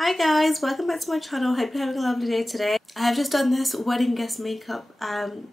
Hi guys, welcome back to my channel. Hope you're having a lovely day today. I have just done this wedding guest makeup um,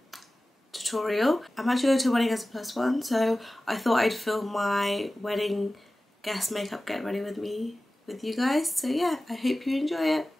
tutorial. I'm actually going to a Wedding Guest Plus One, so I thought I'd film my wedding guest makeup get ready with me with you guys. So yeah, I hope you enjoy it.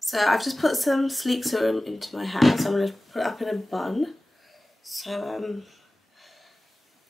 So I've just put some sleek serum into my hair, so I'm going to put it up in a bun. So um,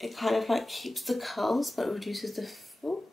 it kind of like keeps the curls but reduces the oh,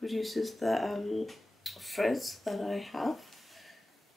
reduces the um, frizz that I have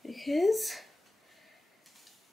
because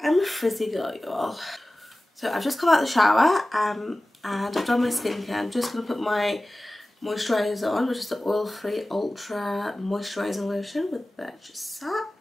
I'm a frizzy girl, y'all. So I've just come out of the shower um, and I've done my skincare. I'm just going to put my moisturiser on, which is the Oil-Free Ultra Moisturising Lotion with Birch Sap.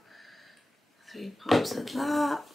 Three pumps of that.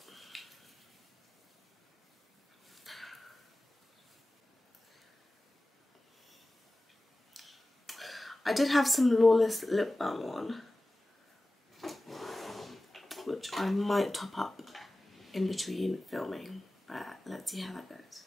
I did have some Lawless lip balm on, which I might top up in between filming, but let's see how that goes.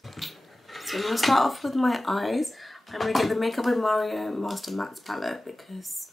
So I'm going to start off with my eyes. I'm going to get the Makeup by Mario Master Mattes palette because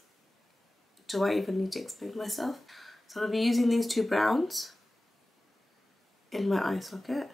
do I even need to explain myself? So I'll be using these two browns in my eye socket.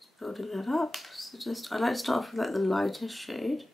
Just building that up. So just, I like to start off with like the lightest shade.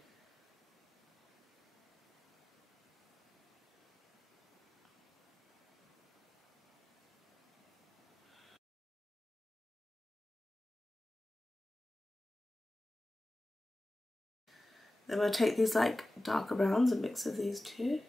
Then we'll take these like darker browns and mix of these two.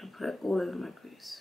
And put it all over my crease.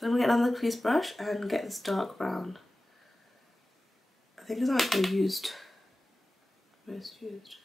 Then we get another crease brush and get this dark brown. I think it's actually used, most used.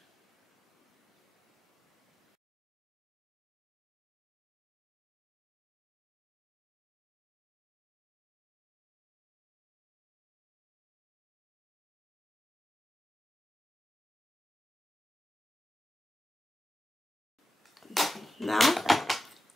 Now,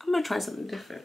I'm to try something different.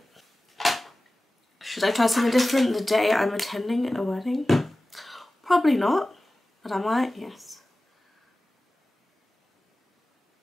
Should I try something different the day I'm attending a wedding? Probably not, but I might, yes.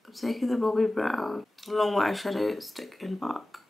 I'm taking the Bobbi Brown Longwear Eyeshadow Stick in Bark.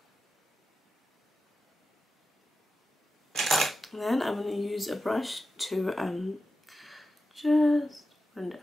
And then I'm going to use a brush to um, just blend it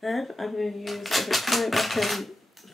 Then I'm going to use a Victoria Beckham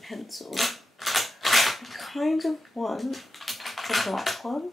pencil. I kind of want the black one.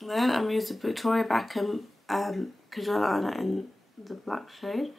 then I'm going to use the Victoria Beckham um, concealer liner in the black shade.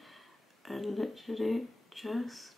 And literally just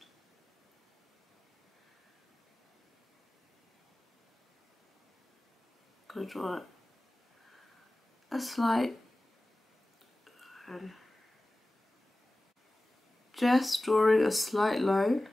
gonna a slight just drawing a slight line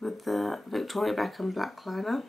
with the Victoria Beckham black liner.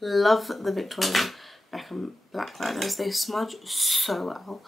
Love the Victoria Beckham black liners. They smudge so well.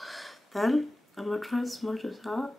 Then I'm going to try and smudge this out,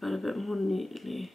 but a bit more neatly.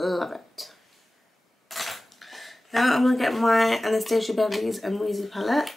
Love it. Now I'm going to get my Anastasia Beverly's Amrezy palette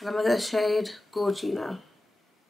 and I'm going to get the shade Gorgina.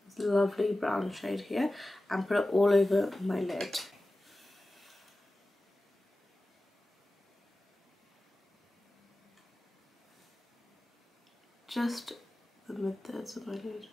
This lovely brown shade here and put it all over my lid. Just the mid thirds of my lid.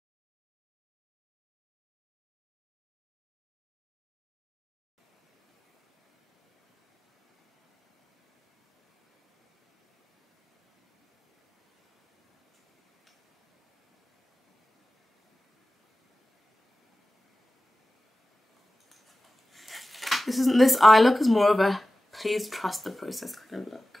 This isn't this eye look is more of a please trust the process kind of look.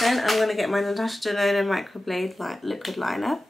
Then I'm going to get my Natasha Denona Microblade light, Liquid Liner.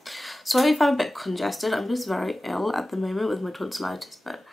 Sorry if I'm a bit congested, I'm just very ill at the moment with my tonsillitis, but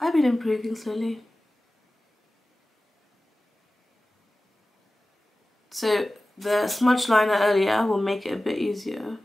I've been improving slowly. So the smudge liner earlier will make it a bit easier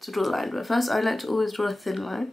to draw a line. But first I like to always draw a thin line.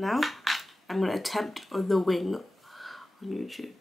Now I'm going to attempt the wing on YouTube.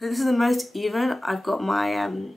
This is the most even I've got my um,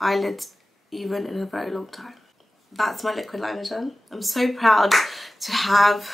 eyelids even in a very long time. That's my liquid liner done. I'm so proud to have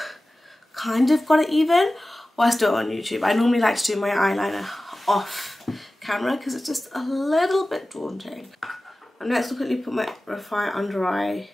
kind of got it even whilst doing it on YouTube. I normally like to do my eyeliner off camera because it's just a little bit daunting. I'm next to quickly put my Refy under eye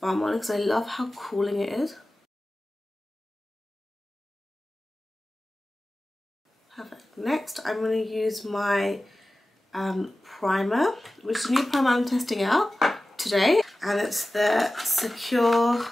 balm on because I love how cooling it is. Next, I'm going to use my um, primer, which is a new primer I'm testing out today. And it's the Secure,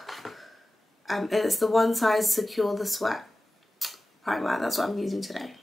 um, it's the One Size Secure the Sweat primer. That's what I'm using today.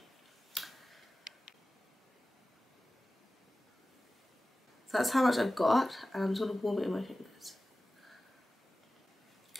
So that's how much I've got, and I'm just going to warm it in my fingers.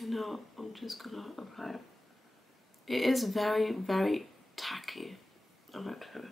And now I'm just going to apply it. It is very, very tacky. I'm not sure.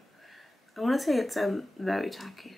I want to say it's um very tacky.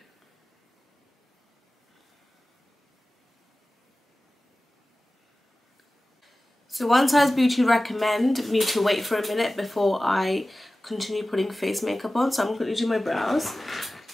So One Size Beauty recommend me to wait for a minute before I continue putting face makeup on. So I'm going to do my brows.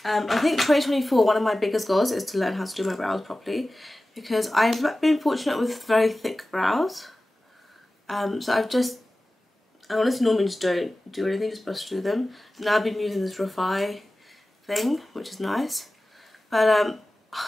Um, I think 2024, one of my biggest goals is to learn how to do my brows properly because I've been fortunate with very thick brows. Um, so I've just I honestly normally just don't do anything, just brush through them. Now I've been using this Refy thing, which is nice. But um,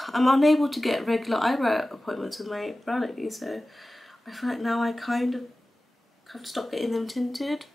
I'm unable to get regular eyebrow appointments with my brow lady, so I feel like now I kind of have to stop getting them tinted.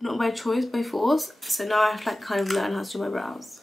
Not by choice, by force. So now I have to like kind of learn how to do my brows.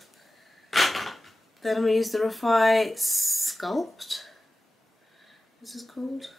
Then I'm going to use the Refy Sculpt. This is called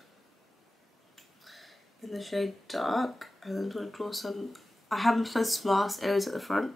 in the shade dark and I'm going to draw some I haven't done sparse areas at the front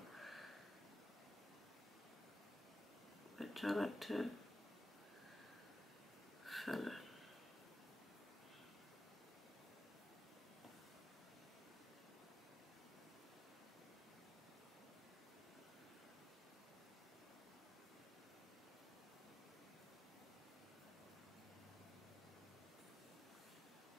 which I like to fill in.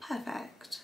Perfect.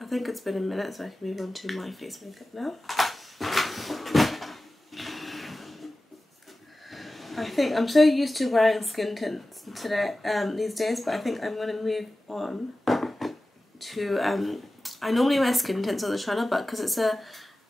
I think it's been a minute so I can move on to my face makeup now. I think I'm so used to wearing skin tints today um, these days but I think I'm going to move on to um, I normally wear skin tints on the channel but because it's a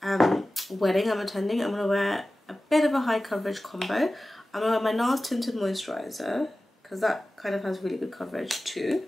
um, wedding I'm attending I'm going to wear a bit of a high coverage combo. I'm going to wear my NARS tinted moisturizer because that kind of has really good coverage too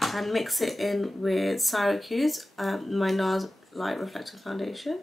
and mix it in with Syracuse, um, my NARS Light Reflective Foundation.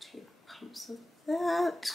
Two pumps of that.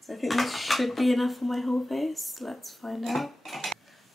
So I think this should be enough for my whole face. Let's find out.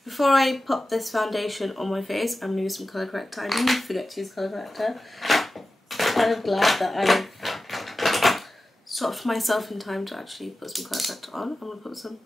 Before I pop this foundation on my face, I'm going to use some colour corrector. I didn't forget to use colour corrector. I'm kind of glad that I stopped myself in time to actually put some colour corrector on. I'm going to put some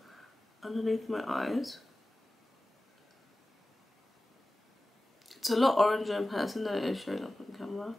underneath my eyes. It's a lot oranger in person than it is showing up on camera.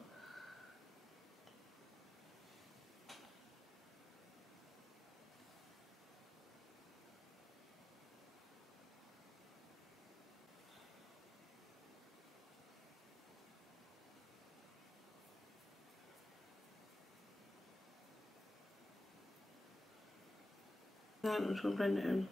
Yeah, I'm trying to was it in.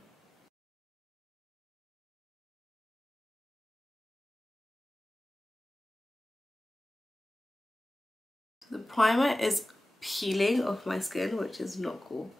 Primer is peeling off my skin, which is not cool.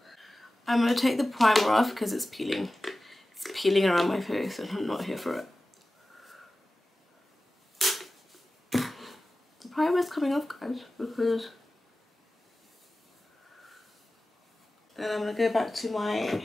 I'm going to take the primer off because it's peeling. It's peeling around my face and I'm not here for it. The primer is coming off guys because then I'm going to go back to my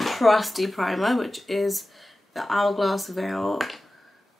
trusty primer which is the Hourglass Veil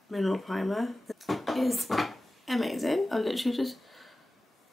Mineral Primer. It is amazing. I literally just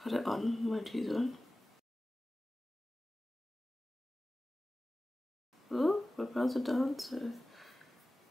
put it on my T-zone. Oh, my brows are done, so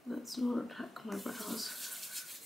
let's not attack my brows.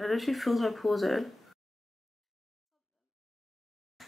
It actually fills my pores in.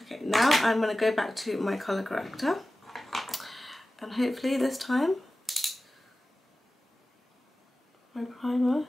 Okay, now I'm going to go back to my colour corrector and hopefully this time my primer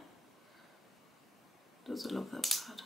doesn't look that bad.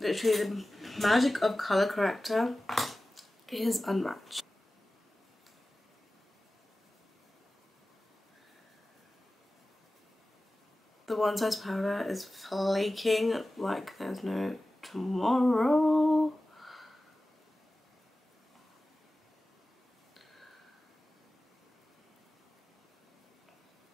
Literally the magic of color corrector is unmatched. The one size powder is flaking like there's no tomorrow.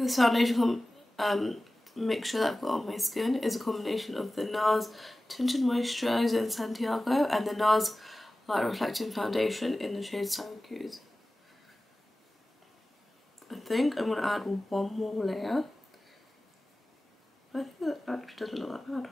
This foundation um, mixture that I've got on my skin is a combination of the NARS Tinted Moisturiser in Santiago and the NARS Light Reflecting Foundation in the shade Syracuse. I think I'm going to add one more layer. I think that actually doesn't look that bad.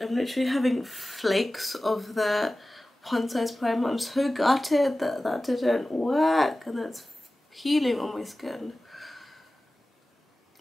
I'm literally having flakes of the one size primer. I'm so gutted that that didn't work and that's peeling on my skin.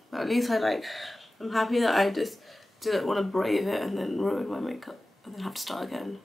But at least I like, I'm happy that I just didn't want to brave it and then ruin my makeup and then have to start again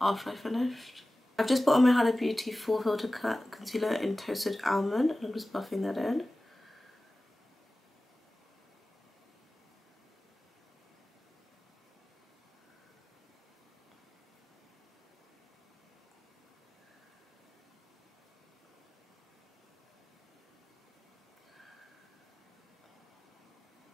after I finished. I've just put on my Huda Beauty Faux Filter Concealer in Toasted Almond and I'm just buffing that in.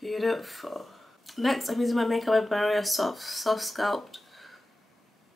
Beautiful. Next, I'm using my Makeup by Mario Soft Soft Sculpt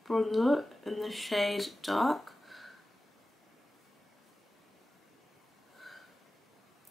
Bronzer in the shade Dark.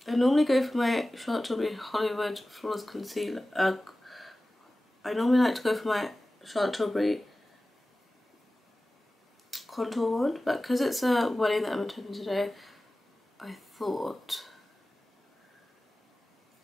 I normally go for my Charlotte Tilbury Hollywood Flawless Concealer. Uh, I normally like to go for my Charlotte Tilbury contour wand, but because it's a wedding that I'm attending today, I thought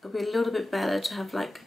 it would be a little bit better to have like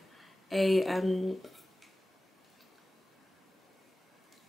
a um,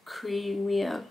creamier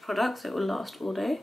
product so it will last all day.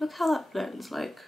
Look how that blends, like,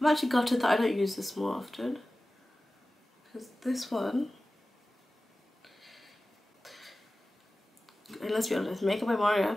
I'm actually gutted that I don't use this more often. Because this one mean, let's be honest, Makeup by Mario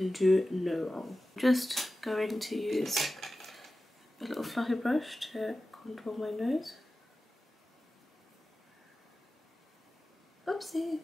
can do no wrong. Just going to use a little fluffy brush to contour my nose. Oopsie.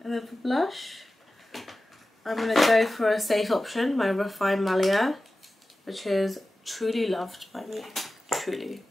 And then for blush, I'm going to go for a safe option, my Refine Malaya, which is truly loved by me, truly.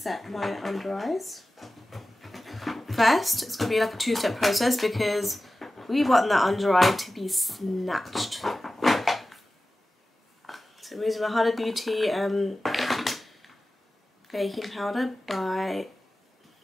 Set my under eyes. First, it's going to be like a two-step process because we want that under eye to be snatched. So I'm using my Huda Beauty um, baking powder by,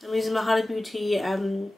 I'm using my Huda Beauty um,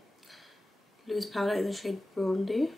loose powder in the shade Blondie.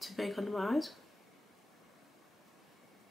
To bake under my eyes.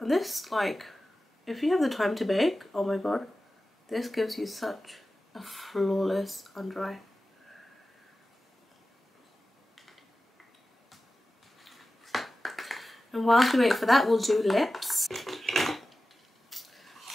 And this, like, if you have the time to bake, oh my god, this gives you such a flawless under eye. And whilst we wait for that, we'll do lips.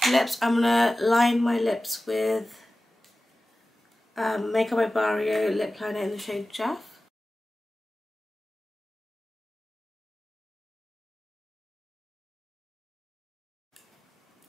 Lips, I'm going to line my lips with um, Makeup by Mario lip liner in the shade Jeff.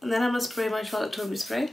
And then I'm going to spray my Charlotte Tilbury spray.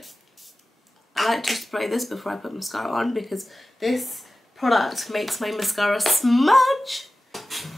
I like to spray this before I put mascara on because this product makes my mascara smudge.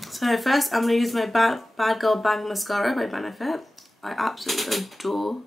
So first I'm going to use my Bad, Bad Girl Bang Mascara by Benefit. I absolutely adore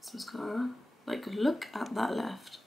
this mascara. Like look at that left.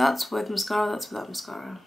That's with mascara, that's without mascara.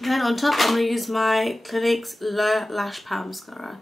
Then on top I'm going to use my Clinique's Le Lash Power Mascara.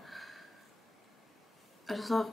I just love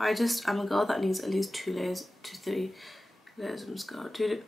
I just, I'm a girl that needs at least two layers to three layers of mascara. Two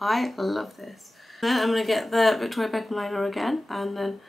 I love this. Then I'm going to get the Victoria Beckham liner again and then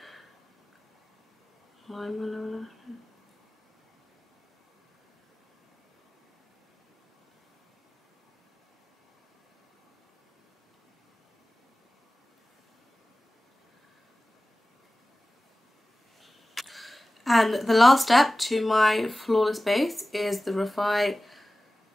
And the last step to my flawless base is the Refy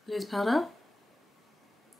loose powder.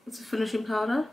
It's a finishing powder.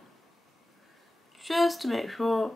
Just to make sure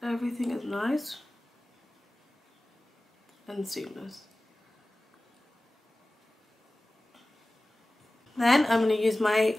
everything is nice and seamless. Then I'm going to use my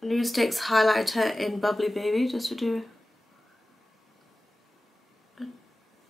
Nudestix highlighter in Bubbly Bebe just to do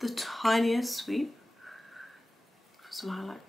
the tiniest sweep for some highlight.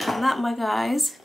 And that, my guys,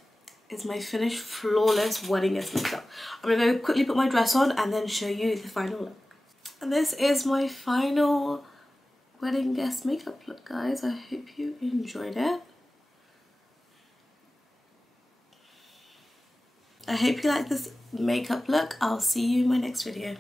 is my finished flawless wedding guest makeup. I'm going to go quickly put my dress on and then show you the final look. And this is my final wedding guest makeup look, guys. I hope you enjoyed it. I hope you like this makeup look. I'll see you in my next video.